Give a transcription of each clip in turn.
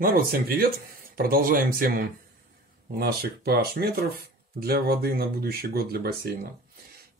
Народ, всем привет! Продолжаем тему наших pH-метров для воды на будущий год для бассейна.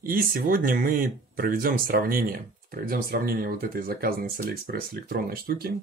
И сегодня мы проведем сравнение. Проведем сравнение вот этой заказанной с Алиэкспресс электронной штуки,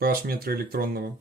pH-метра электронного.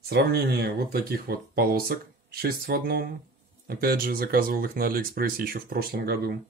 Сравнение вот таких вот полосок 6 в одном. Опять же, заказывал их на Алиэкспрессе еще в прошлом году.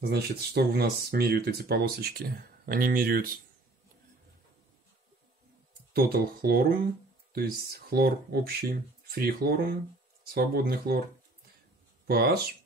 Значит, что у нас меряют эти полосочки? Они меряют total хлорум, то есть хлор общий, free хлорум, свободный хлор, pH,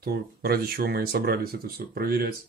то ради чего мы и собрались это все проверять,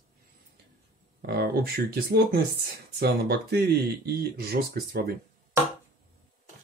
а, общую кислотность, цианобактерии и жесткость воды.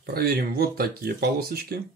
Проверим вот такие полосочки.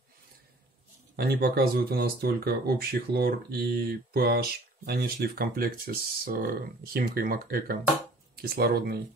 Они показывают у нас только общий хлор и pH. Они шли в комплекте с э, химкой МакЭко кислородной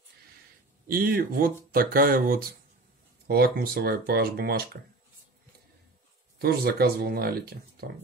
и вот такая вот лакмусовая PH бумажка. Тоже заказывал на Алике. Там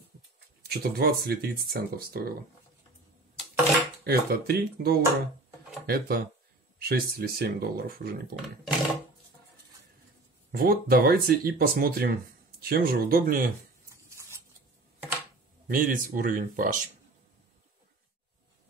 что-то 20 или 30 центов стоило. Это 3 доллара, это 6 или 7 долларов, уже не помню. Вот, давайте и посмотрим, чем же удобнее мерить уровень pH.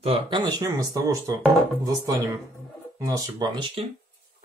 Так, а начнем мы с того, что достанем наши баночки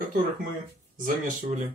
которых мы замешивали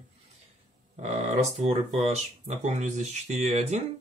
э, растворы pH. Напомню, здесь 4,1,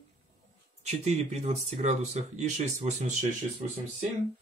4 при 20 градусах и 6,86, 6,87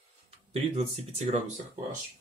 при 25 градусах pH.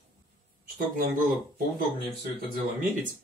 Чтобы нам было поудобнее все это дело мерить,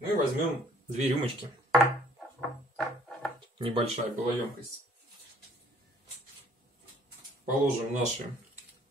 мы возьмем две рюмочки. Небольшая была емкость. Положим наши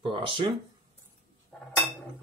pH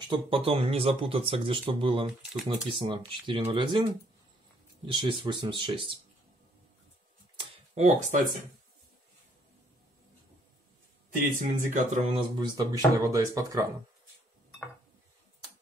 чтобы потом не запутаться, где что было, тут написано 4.01 и 6.86. О, кстати, третьим индикатором у нас будет обычная вода из-под крана.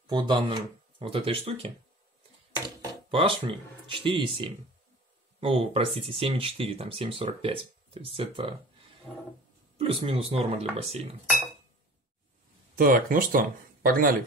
По данным вот этой штуки, pH в ней 4,7. О, простите, 7,4, там 7,45. То есть это плюс-минус норма для бассейна. Так, ну что, Погнали.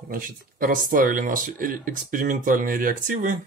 Значит, расставили наши экспериментальные реактивы.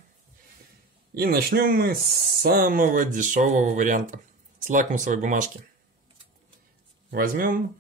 И начнем мы с самого дешевого варианта. С лакмусовой бумажки. Возьмем.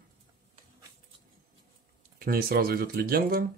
К ней сразу идет легенда.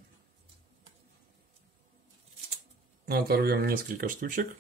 Оторвем несколько штучек.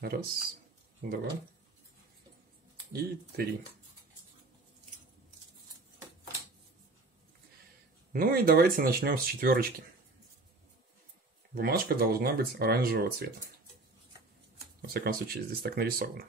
Раз, два, и 3. Ну и давайте начнем с четверочки. Бумажка должна быть оранжевого цвета. Во всяком случае, здесь так нарисовано.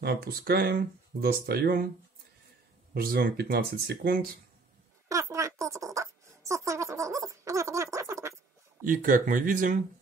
Опускаем, достаем, ждем 15 секунд. И как мы видим,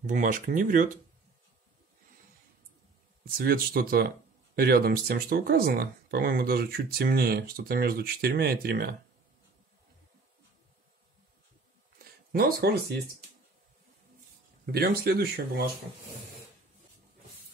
бумажка не врет цвет что-то рядом с тем, что указано. По-моему, даже чуть темнее, что-то между четырьмя и тремя. Но схожесть есть. Берем следующую бумажку.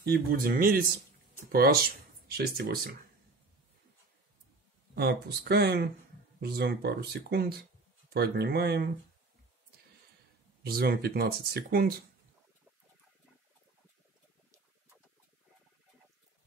И будем мерить pH 6,8. Опускаем, ждем пару секунд, поднимаем, ждем 15 секунд.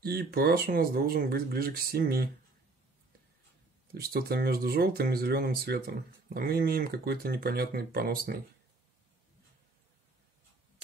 И pH у нас должен быть ближе к 7. То есть что-то между желтым и зеленым цветом. А мы имеем какой-то непонятный поносный.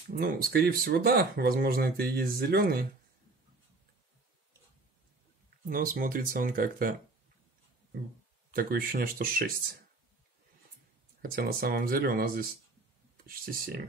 Ну, скорее всего, да. Возможно, это и есть зеленый. Но смотрится он как-то... Такое ощущение, что 6. Хотя на самом деле у нас здесь почти 7.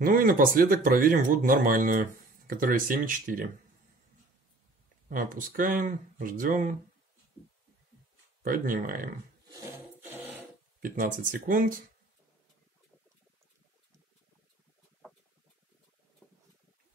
Ну и напоследок проверим воду нормальную, которая 7,4. Опускаем, ждем, поднимаем. 15 секунд.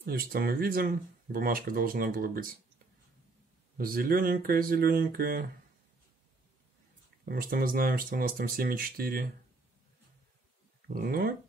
И что мы видим? Бумажка должна была быть зелененькая-зелененькая. Потому что мы знаем, что у нас там 7,4. Ну,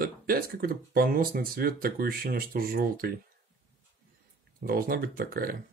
опять какой-то поносный цвет, такое ощущение, что желтый. должна быть такая.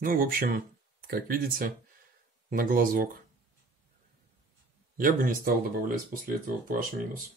Ну, в общем, как видите, на глазок. Я бы не стал добавлять после этого PH минус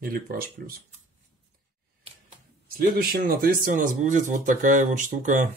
или PH плюс. Следующим на тесте у нас будет вот такая вот штука,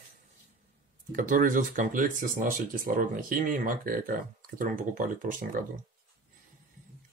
которая идет в комплекте с нашей кислородной химией МАК ЭКО, которую мы покупали в прошлом году.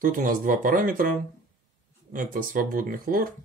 Тут у нас два параметра. Это свободный хлор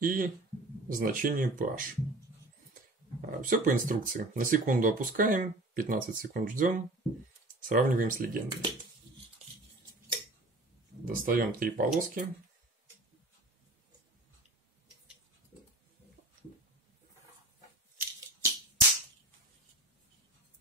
и значение pH. А, Все по инструкции. На секунду опускаем, 15 секунд ждем, сравниваем с легендой. Достаем три полоски.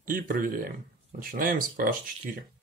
И проверяем. Начинаем с pH 4.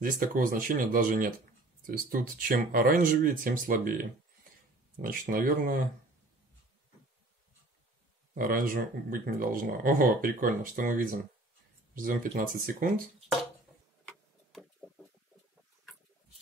Здесь такого значения даже нет. То есть тут чем оранжевее, тем слабее. Значит, наверное, оранжевым быть не должно. Ого, прикольно, что мы видим? Ждем 15 секунд.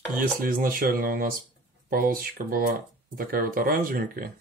Если изначально у нас полосочка была такая вот оранжевенькая,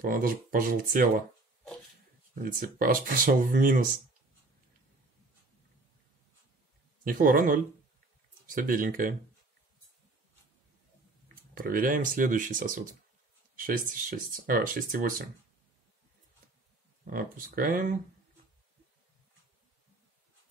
то она даже пожелтела. Видите, pH пошел в минус. И хлора 0. Все беленькое. Проверяем следующий сосуд. 6,6. А, 6,8. Опускаем.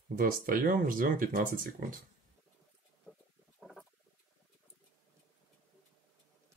Достаем, ждем 15 секунд.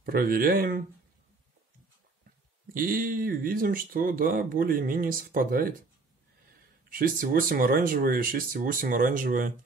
Проверяем. И видим, что да, более-менее совпадает. 6,8 оранжевое и 6,8 оранжевое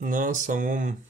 на самом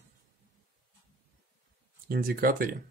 индикаторе.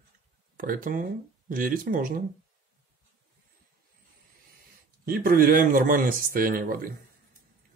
Поэтому верить можно. И проверяем нормальное состояние воды.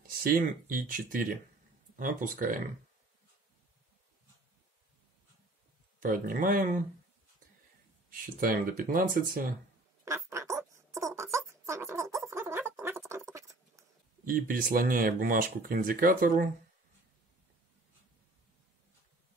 7 и 4. Опускаем. Поднимаем. Считаем до 15. И прислоняя бумажку к индикатору,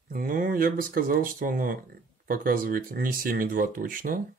ну, я бы сказал, что оно показывает не 7,2 точно,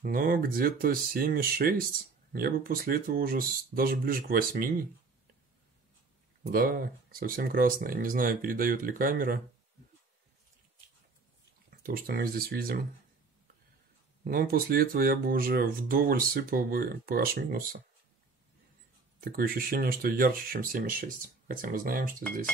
но где-то 7,6. Я бы после этого уже даже ближе к 8. Да, совсем красное. Не знаю, передает ли камера то, что мы здесь видим. Но после этого я бы уже вдоволь сыпал бы pH минуса. Такое ощущение, что ярче, чем 7,6. Хотя мы знаем, что здесь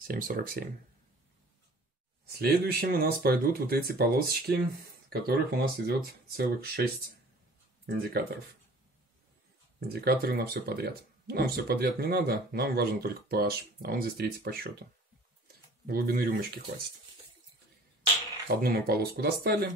7,47. Следующим у нас пойдут вот эти полосочки, которых у нас идет целых 6 индикаторов. Индикаторы на все подряд. Нам все подряд не надо, нам важен только pH, а он здесь третий по счету. Глубины рюмочки хватит. Одну мы полоску достали.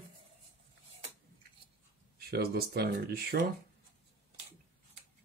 Сейчас достанем еще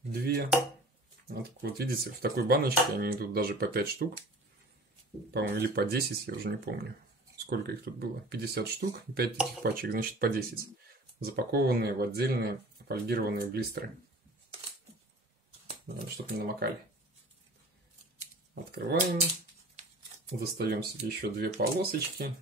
две. Вот, вот видите, в такой баночке они идут даже по 5 штук по-моему, или по 10, я уже не помню. Сколько их тут было? 50 штук, 5 таких пачек, значит по 10. Запакованные в отдельные фольгированные блистеры. Чтобы не намокали. Открываем. Достаем себе еще две полосочки.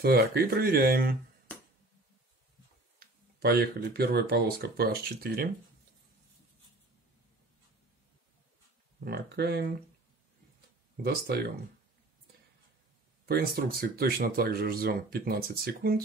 Так, и проверяем. Поехали. Первая полоска PH4. Макаем. Достаем. По инструкции точно так же ждем 15 секунд.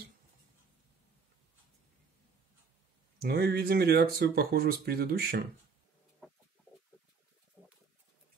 Ну и видим реакцию, похожую с предыдущим.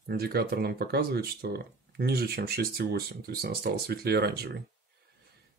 Индикатор нам показывает, что ниже, чем 6,8, то есть она стала светлее оранжевой.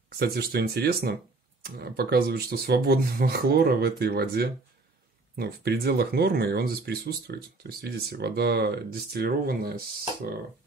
Кстати, что интересно, показывает, что свободного хлора в этой воде ну, в пределах нормы, и он здесь присутствует. То есть, видите, вода дистиллированная с вот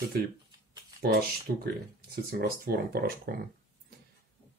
этой pH-штукой, с этим раствором, порошком.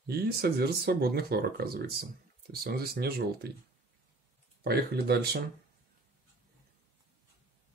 И содержит свободный хлор, оказывается. То есть, он здесь не желтый. Поехали дальше.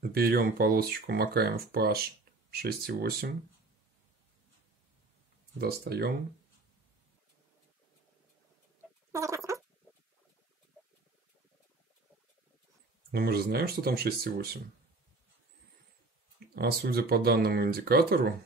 Берем полосочку, макаем в pH 6,8. Достаем. Но мы же знаем, что там 6,8. А судя по данному индикатору,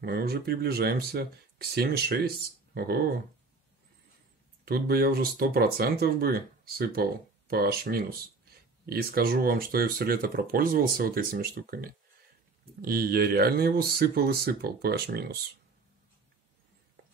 мы уже приближаемся к 7,6. Ого! Тут бы я уже 100% бы сыпал PH минус. И скажу вам, что я все лето пропользовался вот этими штуками. И я реально его сыпал и сыпал, PH минус.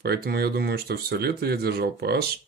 Поэтому я думаю, что все лето я держал PH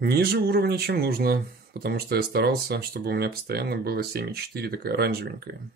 ниже уровня, чем нужно. Потому что я старался, чтобы у меня постоянно было 7,4 такая оранжевенькая.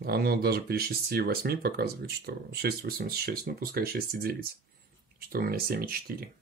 Оно даже при 6,8 показывает, что 6,86, ну пускай 6,9, что у меня 7,4.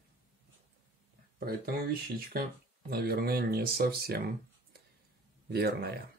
Поэтому вещичка, наверное, не совсем верная.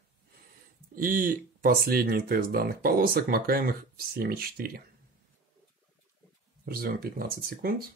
И последний тест данных полосок, макаем их в 7,4. Ждем 15 секунд.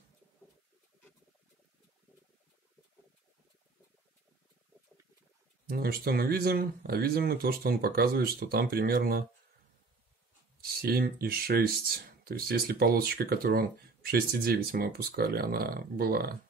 Ну и что мы видим? А видим мы то, что он показывает, что там примерно 7,6. То есть, если полосочка, которую он в 6,9 мы опускали, она была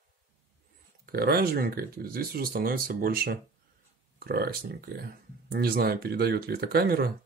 такая оранжевенькая, то здесь уже становится больше красненькая. Не знаю, передает ли это камера,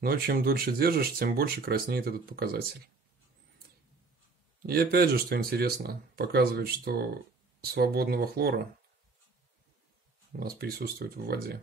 но чем дольше держишь, тем больше краснеет этот показатель. И опять же, что интересно, показывает, что свободного хлора у нас присутствует в воде.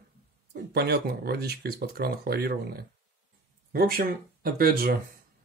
Ну, понятно, водичка из-под крана хлорированная. В общем, опять же,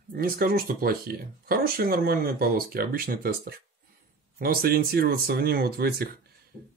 не скажу, что плохие. Хорошие нормальные полоски, обычный тестер. Но сориентироваться в ним вот в этих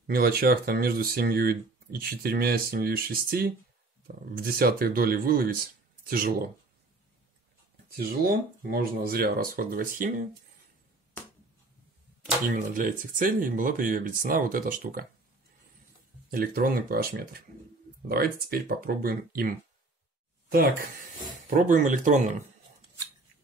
мелочах, там между 7 и 4, 7 и 6, в десятые доли выловить тяжело. Тяжело, можно зря расходовать химию. Именно для этих целей была приобретена вот эта штука. Электронный pH-метр. Давайте теперь попробуем им. Так, пробуем электронным.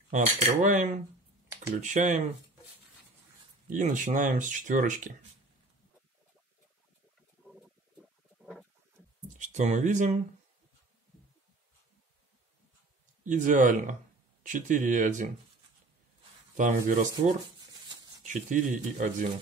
Открываем, включаем. И начинаем с четверочки. Что мы видим? Идеально. 4,1. Там, где раствор, 4,1.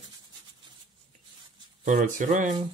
Протираем.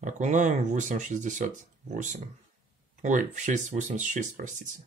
Окунаем в 8,68. Ой, в 6,86, простите.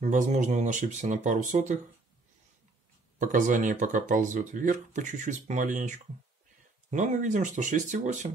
Возможно, он ошибся на пару сотых. Показания пока ползут вверх по чуть-чуть, помаленечку. Но мы видим, что 6,8.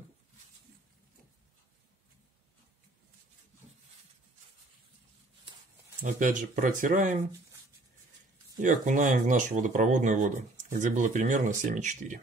Опять же, протираем и окунаем в нашу водопроводную воду, где было примерно 7,4.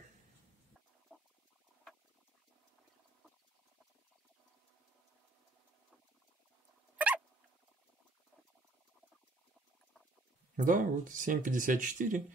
Да, вот 7,54,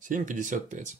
7,55.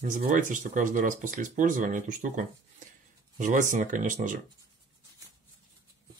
Не забывайте, что каждый раз после использования эту штуку желательно, конечно же,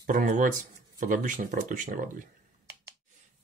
промывать под обычной проточной водой.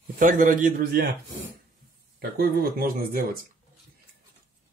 Итак, дорогие друзья, какой вывод можно сделать?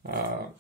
А,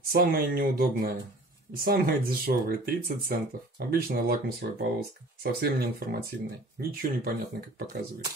самое неудобное и самое дешевое 30 центов. Обычная лакмусовая полоска. Совсем не информативная. Ничего не понятно, как показывает.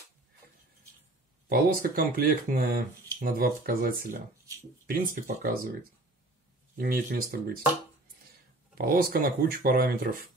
Полоска комплектная на два показателя. В принципе, показывает. Имеет место быть. Полоска на кучу параметров.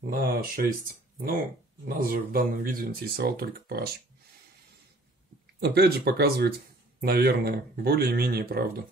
На 6. Ну, нас же в данном видео интересовал только pH. Опять же, показывает, наверное, более-менее правду.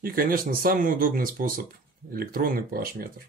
И, конечно, самый удобный способ электронный pH-метр.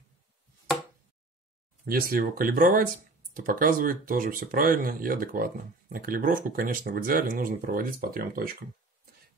Если его калибровать, то показывает тоже все правильно и адекватно. А калибровку, конечно, в идеале нужно проводить по трем точкам.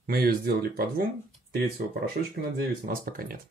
Мы ее сделали по двум, третьего порошочка на 9 у нас пока нет.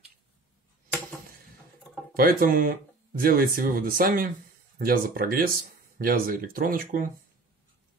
Поэтому делайте выводы сами. Я за прогресс, я за электроночку,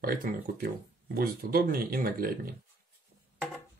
поэтому и купил. Будет удобнее и нагляднее.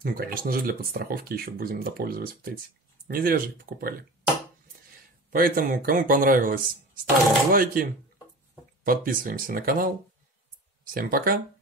Ну, конечно же, для подстраховки еще будем допользовать вот эти. Не зря же их покупали. Поэтому, кому понравилось, ставим лайки, подписываемся на канал. Всем пока!